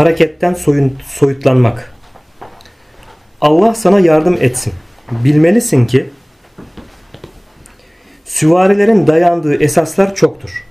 hareketten soyun, soyutlanmak. Allah sana yardım etsin. Bilmelisin ki süvarilerin dayandığı esaslar çoktur.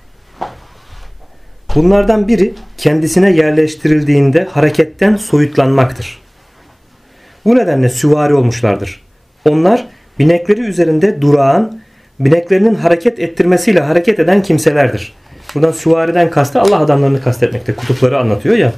Bunlardan biri kendisine yerleştirildiğinde hareketten soyutlanmaktır. Bu nedenle süvari olmuşlardır. Onlar binekleri üzerinde durağan, bineklerinin hareket ettirmesiyle hareket eden kimselerdir. Buradan süvariden kastı Allah adamlarını kastetmekte. Kutupları anlatıyor ya.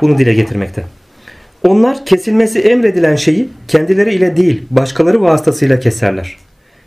Bunu dile getirmekte. Onlar kesilmesi emredilen şeyi kendileri ile değil başkaları vasıtasıyla keserler.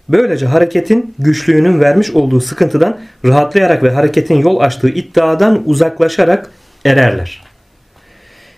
Böylece hareketin güçlüğünün vermiş olduğu sıkıntıdan rahatlayarak ve hareketin yol açtığı iddiadan uzaklaşarak ererler.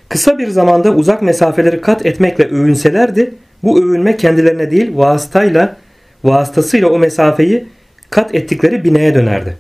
Kısa bir zamanda uzak mesafeleri kat etmekle övünselerdi bu övünme kendilerine değil vasıtayla vasıtasıyla o mesafeyi kat ettikleri bineye dönerdi.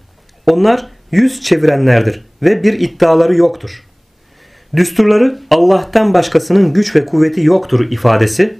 Onlar yüz çevirenlerdir ve bir iddiaları yoktur. Düsturları Allah'tan başkasının güç ve kuvveti yoktur ifadesi.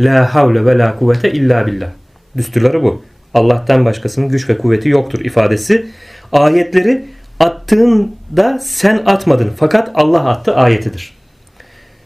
La havle ve la kuvvete illa billah. Düsturları bu. Allah'tan başkasının güç ve kuvveti yoktur ifadesi. Ayetleri attığında sen atmadın fakat Allah attı ayetidir.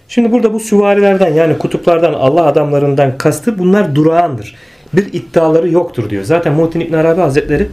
Şimdi burada bu süvarilerden yani kutuplardan Allah adamlarından kastı bunlar durağandır. Bir iddiaları yoktur diyor. Zaten Muhittin İbn Arabi Hazretleri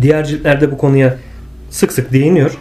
diğer ciltlerde bu konuya sık sık değiniyor.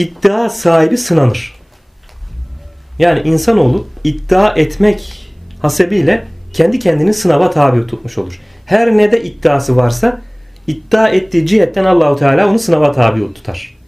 İddia sahibi sınanır. Yani insanoğlu iddia etmek hasebiyle kendi kendini sınava tabi tutmuş olur. Her ne de iddiası varsa iddia ettiği cihetten Allahu Teala onu sınava tabi tutar.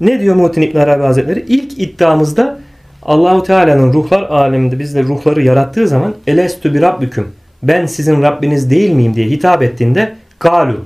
Ne diyor Muhittin İbn Arabi Hazretleri? İlk iddiamızda Allahu Teala'nın ruhlar aleminde bizde ruhları yarattığı zaman elestü bir rabbüküm ben sizin Rabbiniz değil miyim diye hitap ettiğinde galu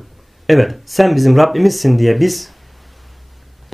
evet sen bizim Rabbimizsin diye biz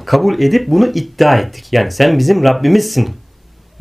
kabul edip bunu iddia ettik. Yani sen bizim Rabbimizsin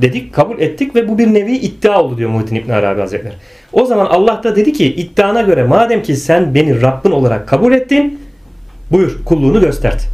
dedik, kabul ettik ve bu bir nevi iddia oldu diyor Muhittin İbn Arabi Hazretleri. O zaman Allah da dedi ki iddiana göre madem ki sen beni Rabbin olarak kabul ettin buyur kulluğunu göstert.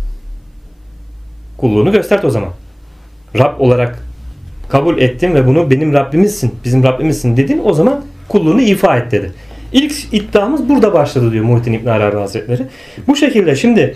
Kulluğunu göstert o zaman. Rab olarak kabul ettin ve bunu benim Rabbimizsin, bizim Rabbimizsin dedin o zaman kulluğunu ifa et dedi. İlk iddiamız burada başladı diyor Muhittin İbn Arabi Hazretleri. Bu şekilde şimdi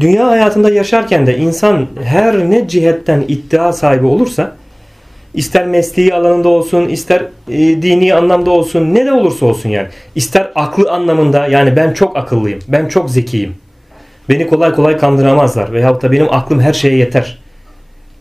dünya hayatında yaşarken de insan her ne cihetten iddia sahibi olursa ister mesleği alanında olsun ister e, dini anlamda olsun ne de olursa olsun yani ister aklı anlamında yani ben çok akıllıyım ben çok zekiyim beni kolay kolay kandıramazlar veyahut da benim aklım her şeye yeter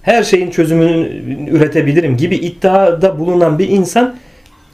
her şeyin çözümünü üretebilirim gibi iddiada bulunan bir insan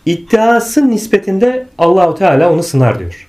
iddiası nispetinde Allahu Teala onu sınar diyor.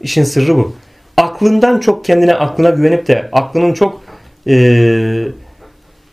İşin sırrı bu. Aklından çok kendine aklına güvenip de aklının çok e,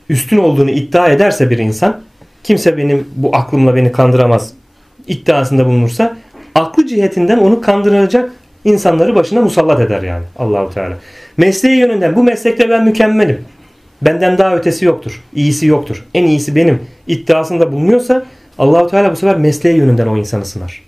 üstün olduğunu iddia ederse bir insan kimse benim bu aklımla beni kandıramaz iddiasında bulunursa aklı cihetinden onu kandıracak insanları başına musallat eder yani Allahu Teala. Mesleği yönünden bu meslekte ben mükemmelim. Benden daha ötesi yoktur. İyisi yoktur. En iyisi benim iddiasında bulunuyorsa Allahu Teala bu sefer mesleği yönünden o insanı sınar.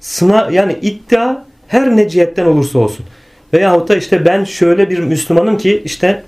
Sına yani iddia her ne cihetten olursa olsun. Veyahut da işte ben şöyle bir Müslümanım ki işte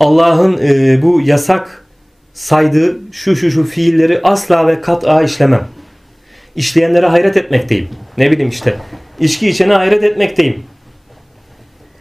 Allah'ın e, bu yasak saydığı şu şu şu fiilleri asla ve kat'a işlemem. İşleyenlere hayret etmekteyim. Ne bileyim işte içki içene hayret etmekteyim.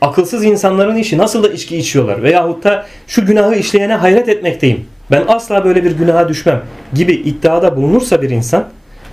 Akılsız insanların işi nasıl da içki içiyorlar veyahut da şu günahı işleyene hayret etmekteyim. Ben asla böyle bir günaha düşmem gibi iddiada bulunursa bir insan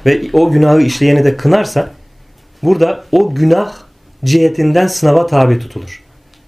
ve o günahı işleyeni de kınarsa burada o günah cihetinden sınava tabi tutulur.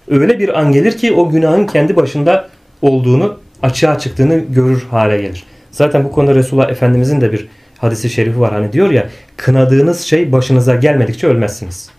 Öyle bir an gelir ki o günahın kendi başında olduğunu açığa çıktığını görür hale gelir. Zaten bu konuda Resulullah Efendimizin de bir hadisi şerifi var. Hani diyor ya kınadığınız şey başınıza gelmedikçe ölmezsiniz.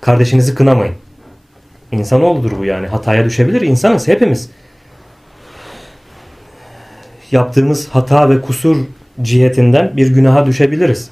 Kardeşinizi kınamayın. İnsanoğludur bu yani. Hataya düşebilir. İnsanız hepimiz. Yaptığımız hata ve kusur cihetinden bir günaha düşebiliriz.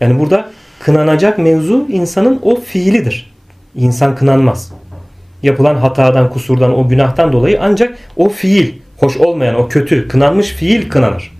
Yani burada kınanacak mevzu insanın o fiilidir. İnsan kınanmaz. Yapılan hatadan, kusurdan, o günahtan dolayı ancak o fiil, hoş olmayan, o kötü, kınanmış fiil kınanır.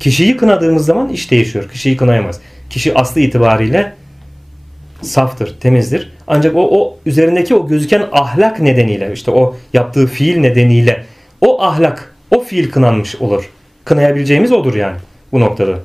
Kişiyi kınadığımız zaman iş değişiyor. Kişiyi kınayamaz. Kişi aslı itibariyle saftır, temizdir. Ancak o, o üzerindeki o gözüken ahlak nedeniyle işte o yaptığı fiil nedeniyle o ahlak, o fiil kınanmış olur. Kınayabileceğimiz odur yani bu noktada.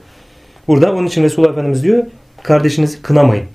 Burada onun için Resulullah Efendimiz diyor kardeşinizi kınamayın.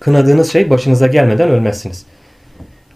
Kınadığınız şey başınıza gelmeden ölmezsiniz.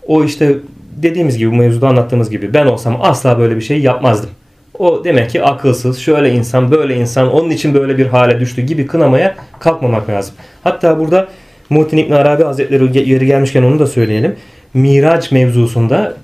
O işte dediğimiz gibi bu mevzuda anlattığımız gibi ben olsam asla böyle bir şey yapmazdım. O demek ki akılsız, şöyle insan, böyle insan, onun için böyle bir hale düştü gibi kınamaya kalkmamak lazım. Hatta burada Muhittin İbn Arabi Hazretleri yeri gelmişken onu da söyleyelim. Miraç mevzusunda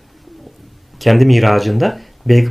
kendi miracında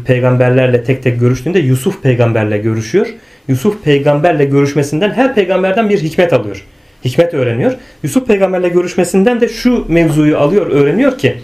peygamberlerle tek tek görüştüğünde Yusuf peygamberle görüşüyor. Yusuf peygamberle görüşmesinden her peygamberden bir hikmet alıyor. Hikmet öğreniyor. Yusuf peygamberle görüşmesinden de şu mevzuyu alıyor, öğreniyor ki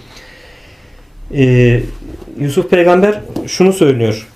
e, Yusuf peygamber şunu söylüyor.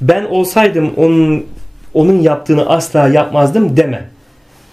Ben olsaydım onun onun yaptığını asla yapmazdım deme.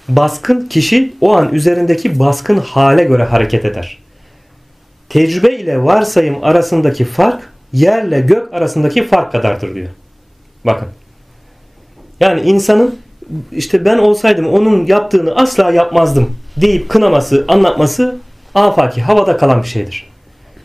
Baskın kişi o an üzerindeki baskın hale göre hareket eder. Tecrübe ile varsayım arasındaki fark yerle gök arasındaki fark kadardır diyor. Bakın. Yani insanın işte ben olsaydım onun yaptığını asla yapmazdım deyip kınaması, anlatması afaki, havada kalan bir şeydir.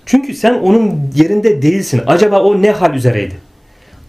Çünkü sen onun yerinde değilsin. Acaba o ne hal üzereydi?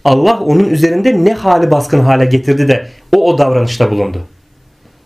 Allah onun üzerinde ne hali baskın hale getirdi de o o davranışta bulundu.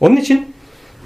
Onun için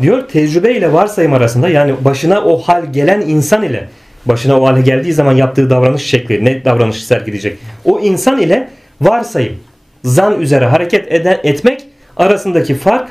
diyor tecrübe ile varsayım arasında yani başına o hal gelen insan ile başına o hale geldiği zaman yaptığı davranış şekli ne davranış sergileyecek. O insan ile varsayım zan üzere hareket eden, etmek arasındaki fark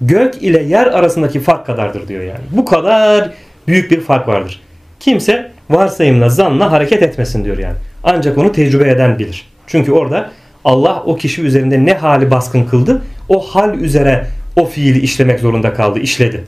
gök ile yer arasındaki fark kadardır diyor yani. Bu kadar büyük bir fark vardır. Kimse varsayımla zanla hareket etmesin diyor yani. Ancak onu tecrübe eden bilir. Çünkü orada Allah o kişi üzerinde ne hali baskın kıldı o hal üzere o fiili işlemek zorunda kaldı, işledi.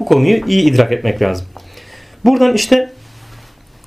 Bu konuyu iyi idrak etmek lazım. Buradan işte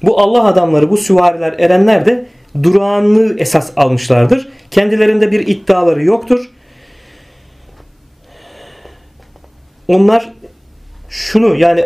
bu Allah adamları, bu süvariler, erenler de durağanlığı esas almışlardır. Kendilerinde bir iddiaları yoktur. Onlar şunu yani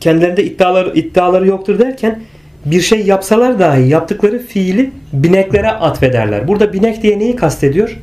kendilerinde iddiaları, iddiaları yoktur derken bir şey yapsalar dahi yaptıkları fiili bineklere atfederler. Burada binek diye neyi kastediyor?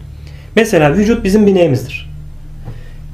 Mesela vücut bizim bineğimizdir.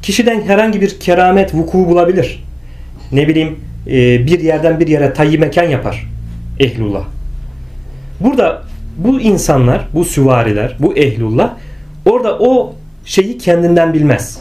Kişiden herhangi bir keramet vuku bulabilir. Ne bileyim e, bir yerden bir yere tayyi mekan yapar. Ehlullah. Burada bu insanlar, bu süvariler, bu ehlullah orada o şeyi kendinden bilmez.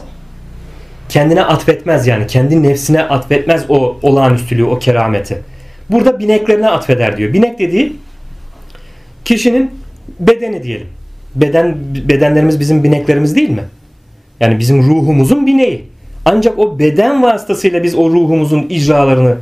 Kendine atfetmez yani. Kendi nefsine atfetmez o olağanüstülüğü, o kerameti. Burada bineklerine atfeder diyor. Binek dediği kişinin bedeni diyelim. Beden bedenlerimiz bizim bineklerimiz değil mi? Yani bizim ruhumuzun bineği. Ancak o beden vasıtasıyla biz o ruhumuzun icralarını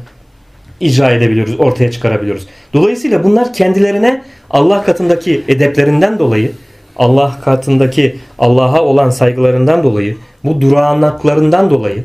icra edebiliyoruz, ortaya çıkarabiliyoruz. Dolayısıyla bunlar kendilerine Allah katındaki edeplerinden dolayı, Allah katındaki Allah'a olan saygılarından dolayı, bu durağanlıklarından dolayı,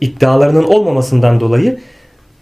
iddialarının olmamasından dolayı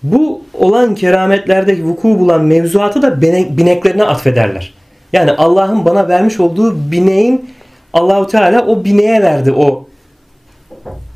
bu olan kerametlerde vuku bulan mevzuatı da bineklerine atfederler. Yani Allah'ın bana vermiş olduğu bineğin Allahu Teala o bineğe verdi o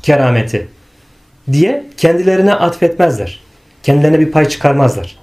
kerameti diye kendilerine atfetmezler. Kendilerine bir pay çıkarmazlar.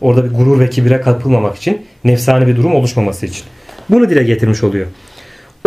Orada bir gurur ve kibire kapılmamak için, nefsani bir durum oluşmaması için. Bunu dile getirmiş oluyor.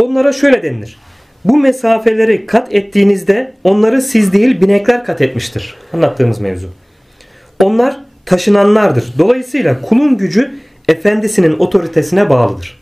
Onlara şöyle denilir. Bu mesafeleri kat ettiğinizde onları siz değil binekler kat etmiştir. Anlattığımız mevzu. Onlar taşınanlardır. Dolayısıyla kulun gücü efendisinin otoritesine bağlıdır.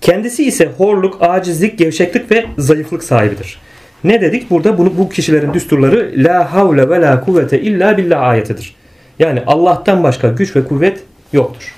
Kendisi ise horluk, acizlik, gevşeklik ve zayıflık sahibidir. Ne dedik? Burada bunu bu kişilerin düsturları la havle ve la kuvvete illa billah ayetidir. Yani Allah'tan başka güç ve kuvvet yoktur.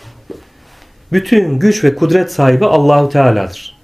Bütün güç ve kudret sahibi Allahu Teala'dır.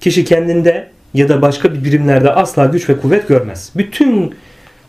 Kişi kendinde ya da başka bir birimlerde asla güç ve kuvvet görmez. Bütün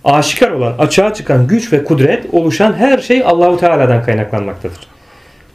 aşikar olan, açığa çıkan güç ve kudret oluşan her şey Allahu Teala'dan kaynaklanmaktadır.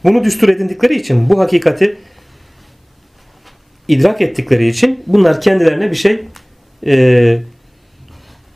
Bunu düstur edindikleri için bu hakikati idrak ettikleri için bunlar kendilerine bir şey e,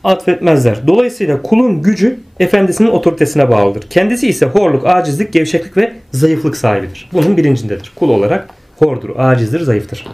atfetmezler. Dolayısıyla kulun gücü efendisinin otoritesine bağlıdır. Kendisi ise horluk, acizlik, gevşeklik ve zayıflık sahibidir. Bunun bilincindedir. Kul olarak hordur, acizdir, zayıftır.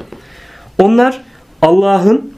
Onlar Allah'ın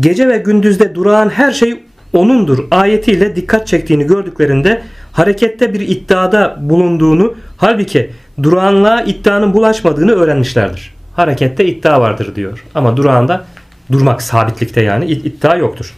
gece ve gündüzde durağan her şey O'nundur ayetiyle dikkat çektiğini gördüklerinde harekette bir iddiada bulunduğunu halbuki durağanlığa iddianın bulaşmadığını öğrenmişlerdir. Harekette iddia vardır diyor ama durağında durmak sabitlikte yani iddia yoktur.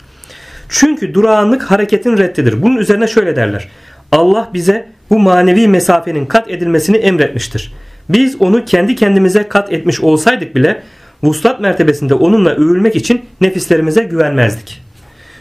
Çünkü durağanlık hareketin reddidir. Bunun üzerine şöyle derler. Allah bize bu manevi mesafenin kat edilmesini emretmiştir. Biz onu kendi kendimize kat etmiş olsaydık bile vuslat mertebesinde onunla övülmek için nefislerimize güvenmezdik.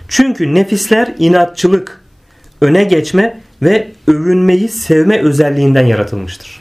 Çünkü nefisler inatçılık, öne geçme ve övünmeyi sevme özelliğinden yaratılmıştır.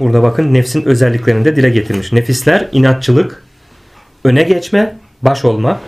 Burada bakın nefsin özelliklerini de dile getirmiş. Nefisler inatçılık, öne geçme, baş olma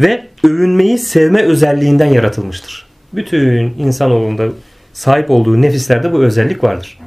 ve övünmeyi sevme özelliğinden yaratılmıştır. Bütün insanoğlunda sahip olduğu nefislerde bu özellik vardır.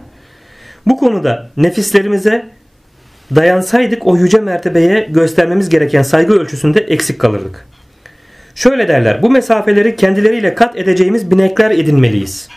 Bu konuda nefislerimize dayansaydık o yüce mertebeye göstermemiz gereken saygı ölçüsünde eksik kalırdık. Şöyle derler, bu mesafeleri kendileriyle kat edeceğimiz binekler edinmeliyiz.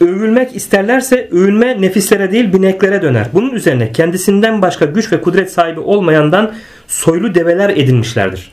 Övülmek isterlerse övünme nefislere değil bineklere döner. Bunun üzerine kendisinden başka güç ve kudret sahibi olmayandan soylu develer edinmişlerdir.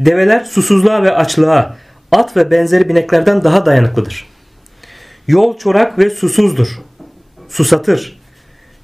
Develer susuzluğa ve açlığa, at ve benzeri bineklerden daha dayanıklıdır. Yol çorak ve susuzdur. Susatır.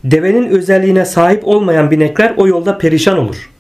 Devenin özelliğine sahip olmayan binekler o yolda perişan olur.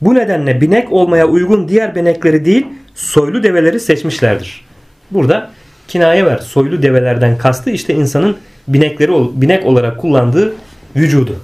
Bu nedenle binek olmaya uygun diğer binekleri değil soylu develeri seçmişlerdir. Burada kinaye var. Soylu develerden kastı işte insanın binekleri binek olarak kullandığı vücudu.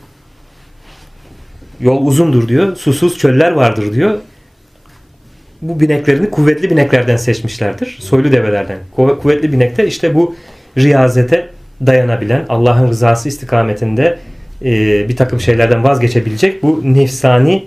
Yol uzundur diyor. Susuz çöller vardır diyor. Bu bineklerini kuvvetli bineklerden seçmişlerdir. Soylu develerden. Kuvvetli binekte işte bu riyazete dayanabilen, Allah'ın rızası istikametinde e, bir takım şeylerden vazgeçebilecek bu nefsani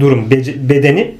durum, bedeni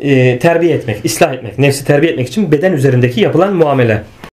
e, terbiye etmek, ıslah etmek, nefsi terbiye etmek için beden üzerindeki yapılan muamele.